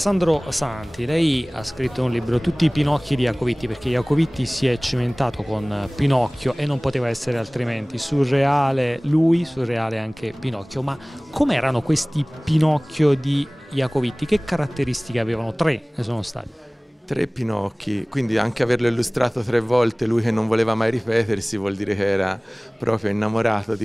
Alessandro Santi, lei ha scritto un libro Tutti i Pinocchi di Iacovitti perché Iacovitti si è cimentato con Pinocchio e non poteva essere altrimenti, surreale lui, surreale anche Pinocchio, ma com'erano questi Pinocchio di Iacovitti? Che caratteristiche avevano? Tre ne sono stati tre Pinocchi, quindi anche averlo illustrato tre volte, lui che non voleva mai ripetersi, vuol dire che era proprio innamorato di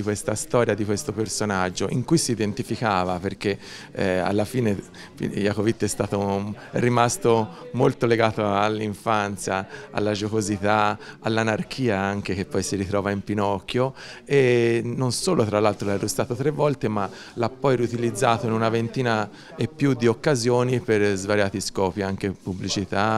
questa storia, di questo personaggio, in cui si identificava, perché eh, alla fine Jacovit è, stato, è rimasto molto legato all'infanzia, alla giocosità, all'anarchia anche che poi si ritrova in Pinocchio. E non solo tra l'altro l'ha illustrato tre volte, ma l'ha poi riutilizzato in una ventina e più di occasioni per svariati scopi, anche pubblicità,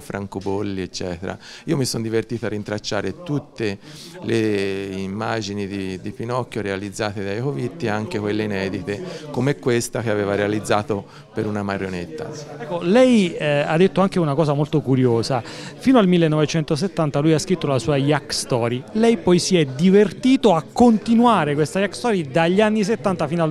francobolli, eccetera. Io mi sono divertito a rintracciare tutte le immagini di, di Pinocchio realizzate dai Covitti, anche quelle inedite, come questa che aveva realizzato per una marionetta. Ecco, lei eh, ha detto anche una cosa molto curiosa, fino al 1970 lui ha scritto la sua Yak Story, lei poi si è divertito a continuare questa Yak Story dagli anni 70 fino al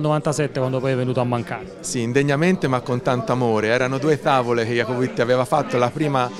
97 quando poi è venuto a mancare. Sì, indegnamente ma con tanto amore, erano due tavole che Jacovitti aveva fatto, la prima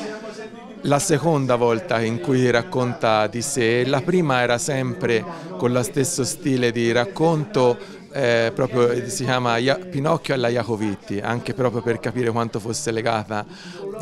la seconda volta in cui racconta di sé, la prima era sempre con lo stesso stile di racconto, eh, proprio si chiama Pinocchio alla Jacovitti, anche proprio per capire quanto fosse legata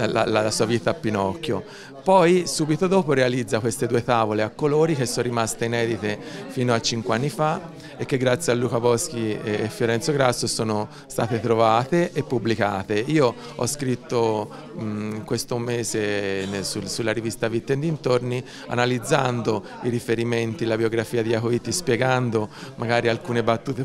la, la, sua vita a Pinocchio. Poi subito dopo realizza queste due tavole a colori che sono rimaste inedite fino a cinque anni fa e che grazie a Luca Boschi e Fiorenzo Grasso sono state trovate e pubblicate. Io ho scritto mh, questo mese nel, sul, sulla rivista Vitte e dintorni analizzando i riferimenti, la biografia di Iacovitti, spiegando magari alcune battute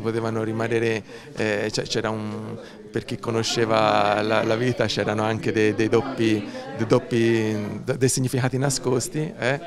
potevano rimanere, eh, c'era un per chi conosceva la, la vita c'erano anche dei, dei, doppi, dei, doppi, dei significati nascosti eh?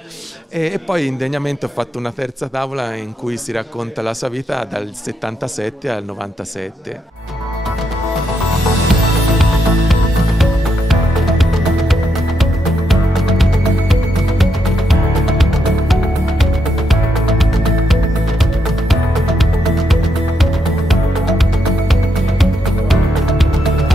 e, e, poi indegnamente ho fatto una terza tavola in cui si racconta la sua vita dal 77 al 97.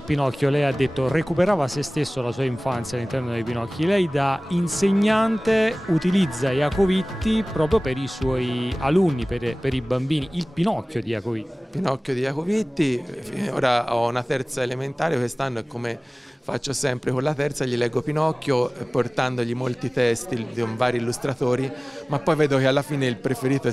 A Pinocchio, lei ha detto recuperava se stesso la sua infanzia all'interno dei Pinocchi. Lei da insegnante utilizza Iacovitti proprio per i suoi alunni, per, per i bambini, il Pinocchio di Iacovitti. Pinocchio di Iacovitti, ora ho una terza elementare, quest'anno è come faccio sempre con la terza, gli leggo Pinocchio eh, portandogli molti testi di vari illustratori, ma poi vedo che alla fine il preferito è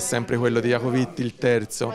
sempre quello di Iacovitti, il terzo,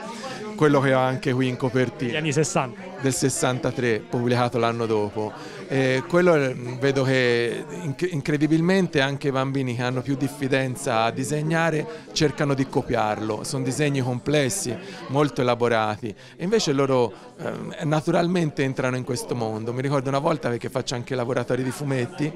quello che ho anche qui in copertina. Gli anni 60. Del 63, pubblicato l'anno dopo. E quello eh, vedo che incredibilmente anche i bambini che hanno più diffidenza a disegnare cercano di copiarlo, sono disegni complessi, molto elaborati e invece loro eh, naturalmente entrano in questo mondo. Mi ricordo una volta perché faccio anche laboratori di fumetti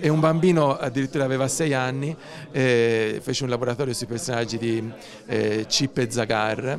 e un bambino addirittura aveva sei anni, eh, fece un laboratorio sui personaggi di eh, Chip e Zagar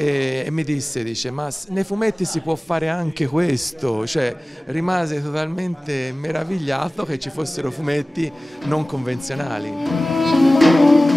e, e, mi disse, dice, ma nei fumetti si può fare anche questo, cioè rimase totalmente meravigliato che ci fossero fumetti non convenzionali.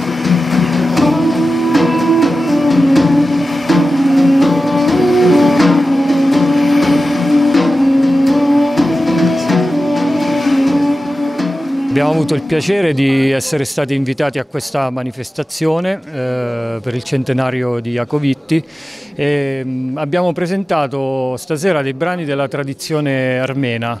Avuto il piacere di essere stati invitati a questa manifestazione eh, per il centenario di Iacovitti e mh, mm, abbiamo presentato stasera dei brani della tradizione armena.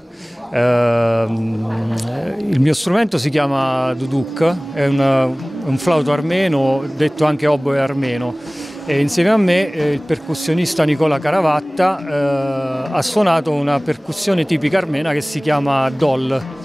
Eh, il mio strumento si chiama duduk, è una, un flauto armeno detto anche oboe armeno e insieme a me eh, il percussionista Nicola Caravatta eh, ha suonato una percussione tipica armena che si chiama Doll.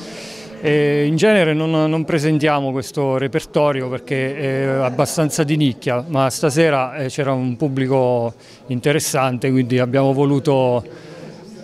E in genere non, non, presentiamo questo repertorio perché è abbastanza di nicchia, ma stasera eh, c'era un pubblico interessante, quindi abbiamo voluto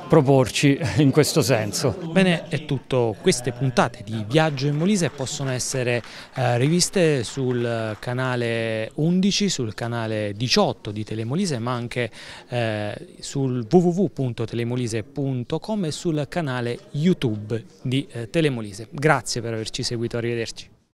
proporci in questo senso. Bene, è tutto. Queste puntate di Viaggio in Molise possono essere eh, riviste sul canale 11, sul canale 18 di Telemolise, ma anche eh, sul www.telemolise.com e sul canale YouTube di eh, Telemolise. Grazie per averci seguito, arrivederci.